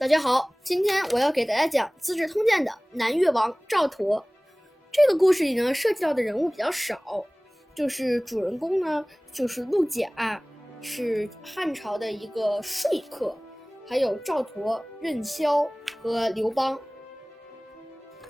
大家好，今天我要给大家讲《资治通鉴》的南越王赵佗。这个故事里呢，涉及到的人物比较少，就是主人公呢，就是陆贾，是汉朝的一个说客，还有赵佗、任嚣和刘邦。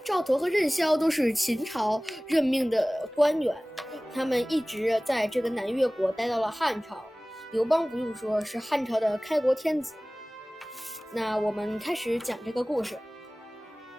赵佗和任嚣都是秦朝任命的官员，他们一直在这个南越国待到了汉朝。刘邦不用说，是汉朝的开国天子。那我们开始讲这个故事。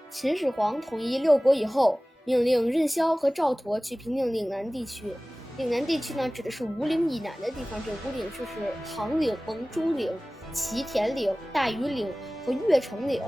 秦始皇统一六国以后，命令任嚣和赵佗去平定岭南地区。岭南地区呢，指的是五岭以南的地方。这五岭就是唐岭、蒙珠岭、祁田岭、大庾岭和越城岭，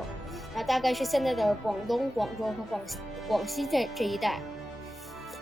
那大概是现在的广东、广州和广西广西这这一带。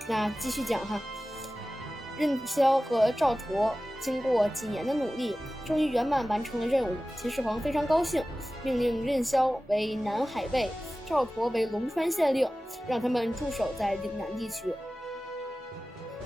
那继续讲哈，任嚣和赵佗。经过几年的努力，终于圆满完成了任务。秦始皇非常高兴，命令任嚣为南海尉，赵佗为龙川县令，让他们驻守在岭南地区。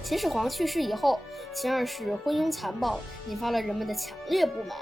秦始皇去世以后，秦二世昏庸残暴，引发了人们的强烈不满，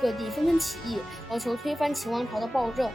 各地纷纷起义，要求推翻秦王朝的暴政。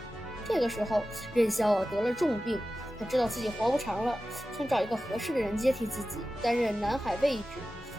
这个时候，任嚣得了重病，他知道自己活不长了，想找一个合适的人接替自己，担任南海尉职。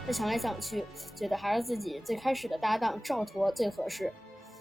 他想来想去，觉得还是自己最开始的搭档赵佗最合适，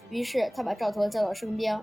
于是他把赵佗叫到身边。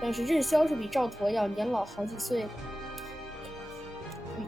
但是任嚣是比赵佗要年老好几岁的，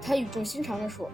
他语重心长地说：“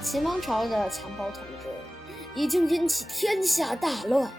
秦王朝的残暴统治已经引起天下大乱。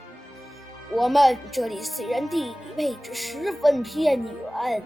我们这里虽然地理位置十分偏远，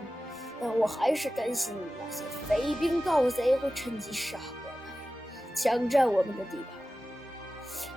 但我还是担心那些匪兵盗贼会趁机杀过来，抢占我们的地盘。”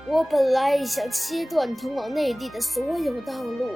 我本来想切断通往内地的所有道路，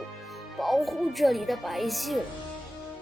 保护这里的百姓，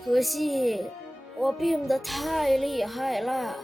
可惜我病得太厉害了，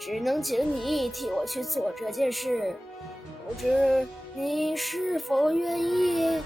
只能请你替我去做这件事。不知你是否愿意？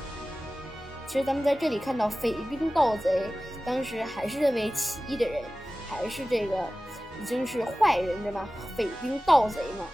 其实咱们在这里看到匪兵盗贼，当时还是认为起义的人还是这个已经是坏人，对吧？匪兵盗贼嘛。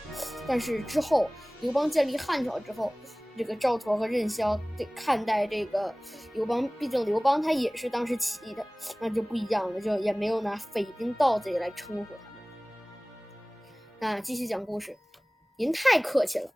但是之后。刘邦建立汉朝之后，这个赵佗和任嚣对看待这个刘邦，毕竟刘邦他也是当时起义的，那就不一样了，就也没有拿匪兵盗贼来称呼他们。那继续讲故事，您太客气了。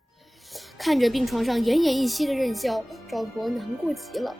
看着病床上奄奄一息的任嚣，赵佗难过极了，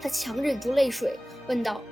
他强忍住泪水问道：“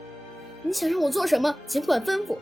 你想让我做什么？尽管吩咐。”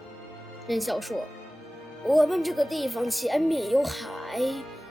任嚣说：“我们这个地方前面有海。”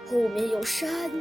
后面有山，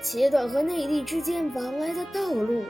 切断和内地之间往来的道路，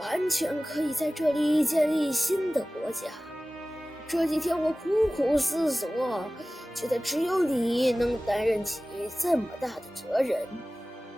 完全可以在这里建立新的国家。这几天我苦苦思索，觉得只有你能担任起这么大的责任。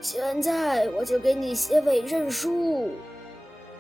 现在我就给你写委任书。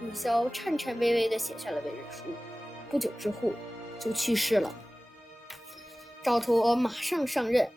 陆萧颤颤巍巍地写下了委任书，不久之后就去世了。赵佗马上上任，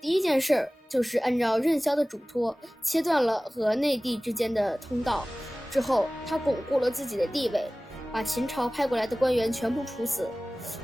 第一件事。就是按照任嚣的嘱托，切断了和内地之间的通道。之后，他巩固了自己的地位，把秦朝派过来的官员全部处死，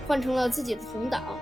换成了自己的同党。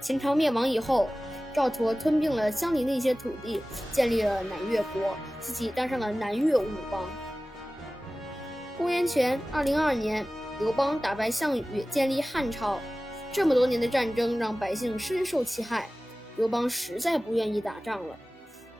秦朝灭亡以后，赵佗吞并了相邻的一些土地，建立了南越国，自己当上了南越武王。公元前二零二年，刘邦打败项羽，建立汉朝。这么多年的战争，让百姓深受其害。刘邦实在不愿意打仗了，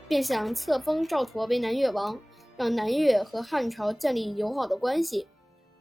便想册封赵佗为南越王，让南越和汉朝建立友好的关系。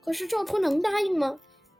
可是赵佗能答应吗？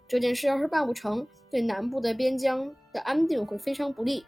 这件事要是办不成，对南部的边疆的安定会非常不利。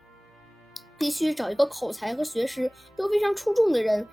必须找一个口才和学识都非常出众的人。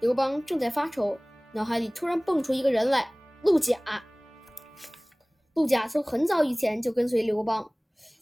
刘邦正在发愁，脑海里突然蹦出一个人来：陆贾。陆贾从很早以前就跟随刘邦。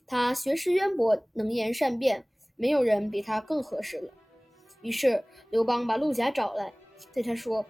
他学识渊博，能言善辩，没有人比他更合适了。于是刘邦把陆贾找来，对他说：“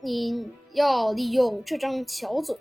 你要利用这张巧嘴，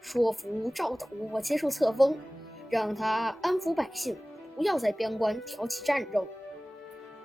说服赵佗接受册封，让他安抚百姓，不要在边关挑起战争。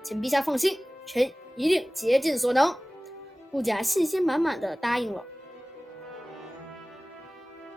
请陛下放心，臣一定竭尽所能。”陆贾信心满满的答应了。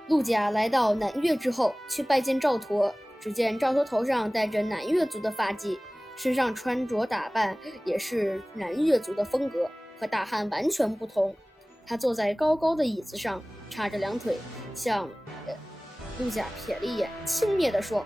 陆贾来到南越之后，去拜见赵佗。只见赵佗头上戴着南越族的发髻，身上穿着打扮也是南越族的风格，和大汉完全不同。他坐在高高的椅子上，叉着两腿，向陆贾瞥了一眼，轻蔑地说：“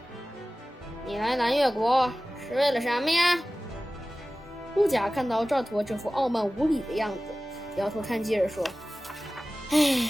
你来南越国是为了什么呀？”陆贾看到赵佗这副傲慢无礼的样子，摇头叹气着说：“唉，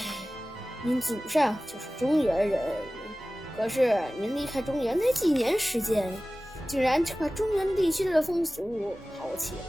您祖上就是中原人，可是您离开中原才几年时间，竟然就把中原地区的风俗抛弃了，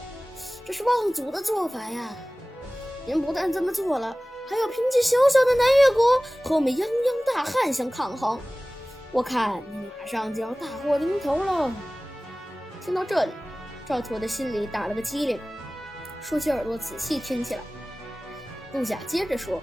这是忘祖的做法呀！”您不但这么做了，还要凭借小小的南越国和我们泱泱大汉相抗衡，我看你马上就要大祸临头了。听到这里，赵佗的心里打了个激灵，竖起耳朵仔细听起来。陆贾接着说：“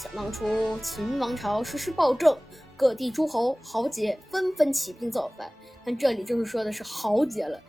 想当初秦王朝实施暴政，各地诸侯豪杰纷纷起兵造反，但这里就是说的是豪杰了，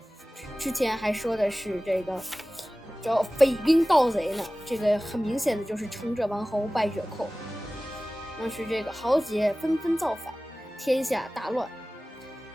之前还说的是这个。”叫匪兵盗贼呢，这个很明显的就是成者王侯，败者寇。当时这个豪杰纷纷造反，天下大乱。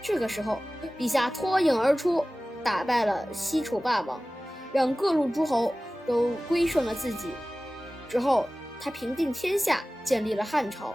这个时候，陛下脱颖而出，打败了西楚霸王，让各路诸侯都归顺了自己。之后，他平定天下，建立了汉朝。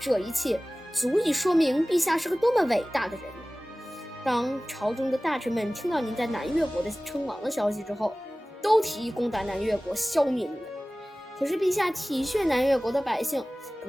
这一切足以说明陛下是个多么伟大的人。当朝中的大臣们听到您在南越国的称王的消息之后，都提议攻打南越国，消灭你们。可是陛下体恤南越国的百姓，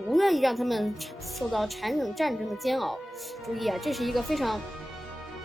不愿意让他们受到残忍战争的煎熬。注意啊，这是一个非常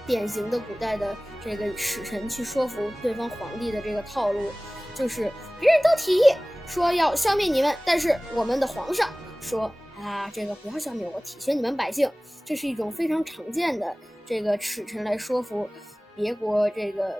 典型的古代的这个使臣去说服对方皇帝的这个套路，就是别人都提议说要消灭你们，但是我们的皇上说啊，这个不要消灭我，体恤你们百姓。这是一种非常常见的这个使臣来说服别国这个。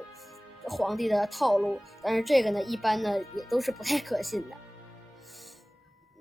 皇帝的套路，但是这个呢，一般呢也都是不太可信的。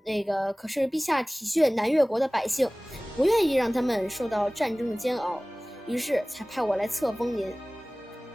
那个可是陛下体恤南越国的百姓，不愿意让他们受到战争的煎熬，于是才派我来册封您。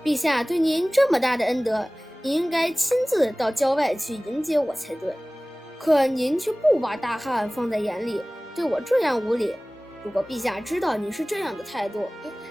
陛下对您这么大的恩德，您应该亲自到郊外去迎接我才对。可您却不把大汉放在眼里，对我这样无礼。如果陛下知道你是这样的态度，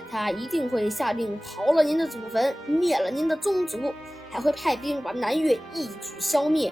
他一定会下令刨了您的祖坟，灭了您的宗族，还会派兵把南越一举消灭。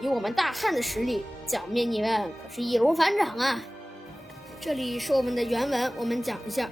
以我们大汉的实力，剿灭你们可是易如反掌啊！这里是我们的原文，我们讲一下。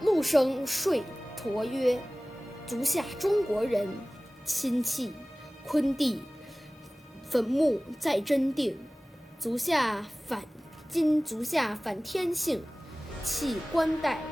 陆生说陀曰：“足下中国人，亲戚昆弟，坟墓在真定。足下反。”今足下反天性，弃冠带，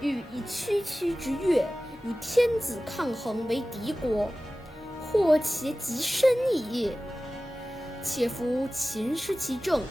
欲以区区之越与天子抗衡为敌国，祸且极深矣。且夫秦失其政，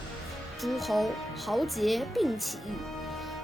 诸侯豪杰并起，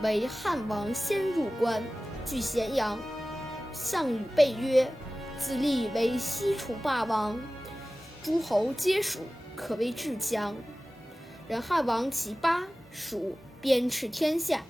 为汉王先入关，据咸阳。项羽被曰，自立为西楚霸王，诸侯皆属，可谓至强。然汉王其八蜀鞭笞天下，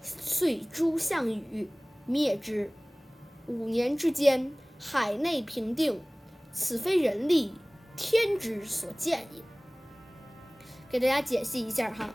遂诛项羽，灭之。五年之间，海内平定，此非人力，天之所见也。给大家解析一下哈，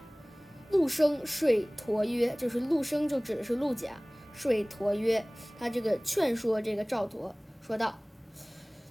陆生说陀曰，就是陆生就指的是陆贾，说陀曰，他这个劝说这个赵佗，说道：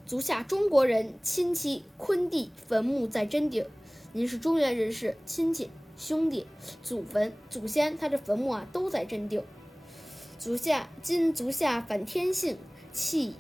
足下中国人亲戚昆弟坟墓在真定。您是中原人士，亲戚兄弟，祖坟祖先，他这坟墓啊都在真定。足下今足下反天性，弃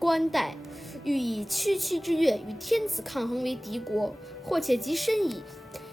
官带，欲以区区之越与天子抗衡为敌国，或且及身矣。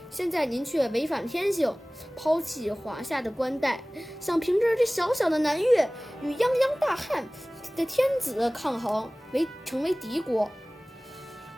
现在您却违反天性，抛弃华夏的冠带，想凭着这小小的南越与泱泱大汉的天子抗衡，为成为敌国，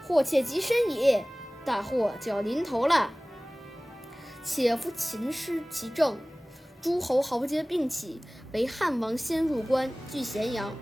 祸且极深矣。大祸就要临头了。且夫秦失其政，诸侯豪杰并起，为汉王先入关，据咸阳。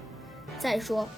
再说，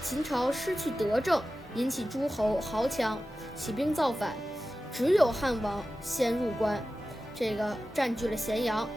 秦朝失去德政，引起诸侯豪强起兵造反，只有汉王先入关，这个占据了咸阳。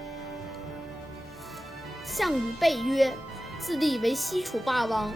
项羽被约，自立为西楚霸王，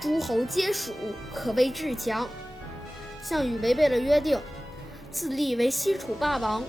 诸侯皆属，可谓至强。项羽违背了约定，自立为西楚霸王，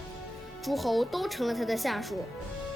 诸侯都成了他的下属，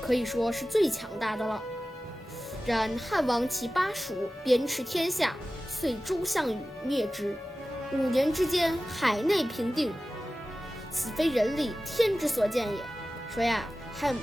可以说是最强大的了。然汉王其巴蜀，鞭笞天下，遂诛项羽，灭之。五年之间海内平定，此非人力，天之所见也。说呀，汉，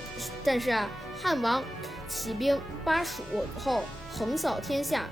但是啊，汉王起兵巴蜀后，横扫天下，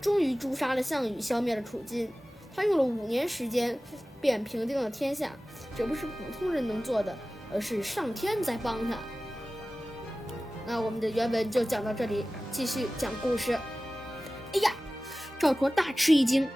终于诛杀了项羽，消灭了楚军。他用了五年时间，便平定了天下。这不是普通人能做的，而是上天在帮他。那我们的原文就讲到这里，继续讲故事。哎呀，赵佗大吃一惊，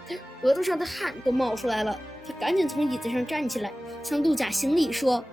额头上的汗都冒出来了。他赶紧从椅子上站起来，向陆贾行礼说：“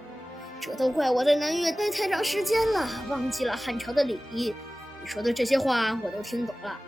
这都怪我在南越待太长时间了，忘记了汉朝的礼仪。你说的这些话我都听懂了，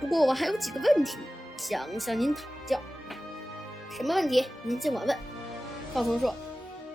不过我还有几个问题想向您讨教。什么问题？您尽管问。”赵佗说：“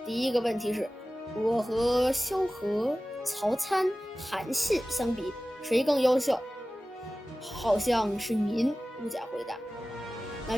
第一个问题是，我和萧何、曹参、韩信相比，谁更优秀？”好像是您，陆贾回答。那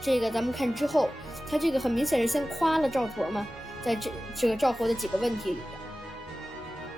这个咱们看之后，他这个很明显是先夸了赵佗嘛，在这这个赵佗的几个问题里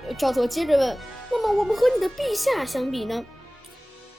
边，赵佗接着问：“那么我们和你的陛下相比呢？”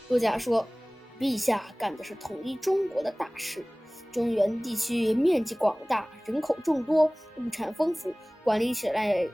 陆贾说：“陛下干的是统一中国的大事，中原地区面积广大，人口众多，物产丰富，管理起来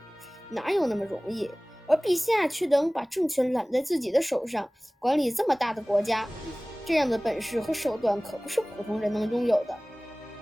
哪有那么容易？”而陛下却能把政权揽在自己的手上，管理这么大的国家，这样的本事和手段可不是普通人能拥有的。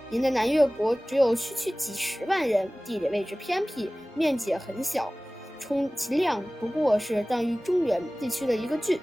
您的南越国只有区区几十万人，地理位置偏僻，面积也很小，充其量不过是当于中原地区的一个郡。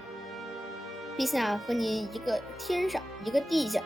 陛下和您一个天上，一个地下，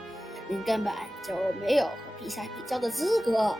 您根本就没有和陛下比较的资格。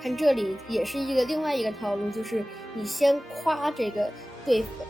看这里也是一个另外一个套路，就是你先夸这个对付的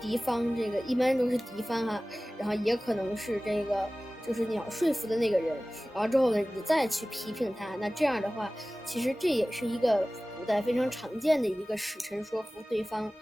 敌方，这个一般都是敌方哈，然后也可能是这个就是你要说服的那个人，然后之后呢，你再去批评他。那这样的话，其实这也是一个古代非常常见的一个使臣说服对方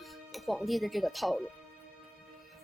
皇帝的这个套路。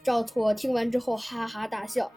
赵佗听完之后哈哈大笑：“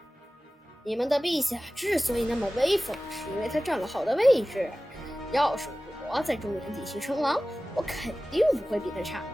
你们的陛下之所以那么威风，是因为他占了好的位置，要是……”我在中原地区称王，我肯定不会比他差。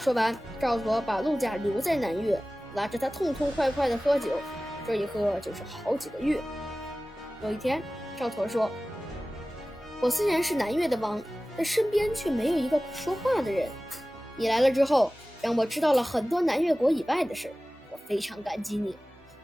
说完，赵佗把陆贾留在南越，拉着他痛痛快快的喝酒，这一喝就是好几个月。有一天，赵佗说：“我虽然是南越的王，但身边却没有一个说话的人。你来了之后，让我知道了很多南越国以外的事，我非常感激你。”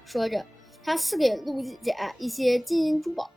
说着，他赐给陆贾一些金银珠宝。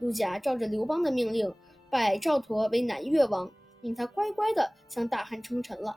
陆贾照着刘邦的命令。拜赵佗为南越王，令他乖乖地向大汉称臣了。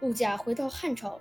陆贾回到汉朝，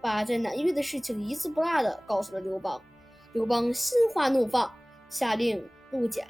把在南越的事情一字不落地告诉了刘邦。刘邦心花怒放，下令陆贾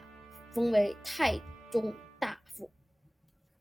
封为太中大夫。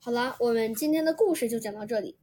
好了，我们今天的故事就讲到这里。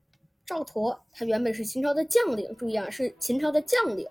赵佗他原本是秦朝的将领，注意啊，是秦朝的将领。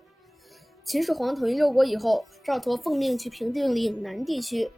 秦始皇统一六国以后，赵佗奉命去平定岭南地区。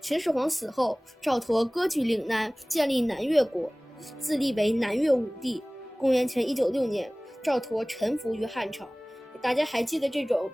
秦始皇死后，赵佗割据岭南，建立南越国，自立为南越武帝。公元前一九六年，赵佗臣服于汉朝。大家还记得这种，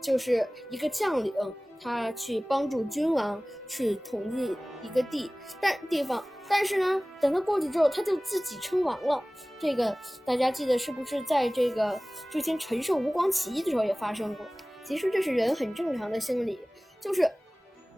就是一个将领，他去帮助君王去统一一个地但地方，但是呢，等他过去之后，他就自己称王了。这个大家记得是不是在这个之前陈胜吴广起义的时候也发生过？其实这是人很正常的心理，就是。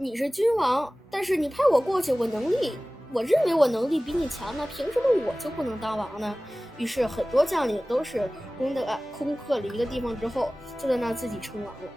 你是君王，但是你派我过去，我能力，我认为我能力比你强，那凭什么我就不能当王呢？于是很多将领都是攻的攻克了一个地方之后，就在那自己称王了。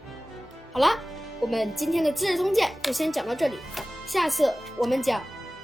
好了，我们今天的资治通鉴就先讲到这里，下次我们讲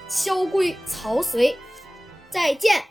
萧规曹随，再见。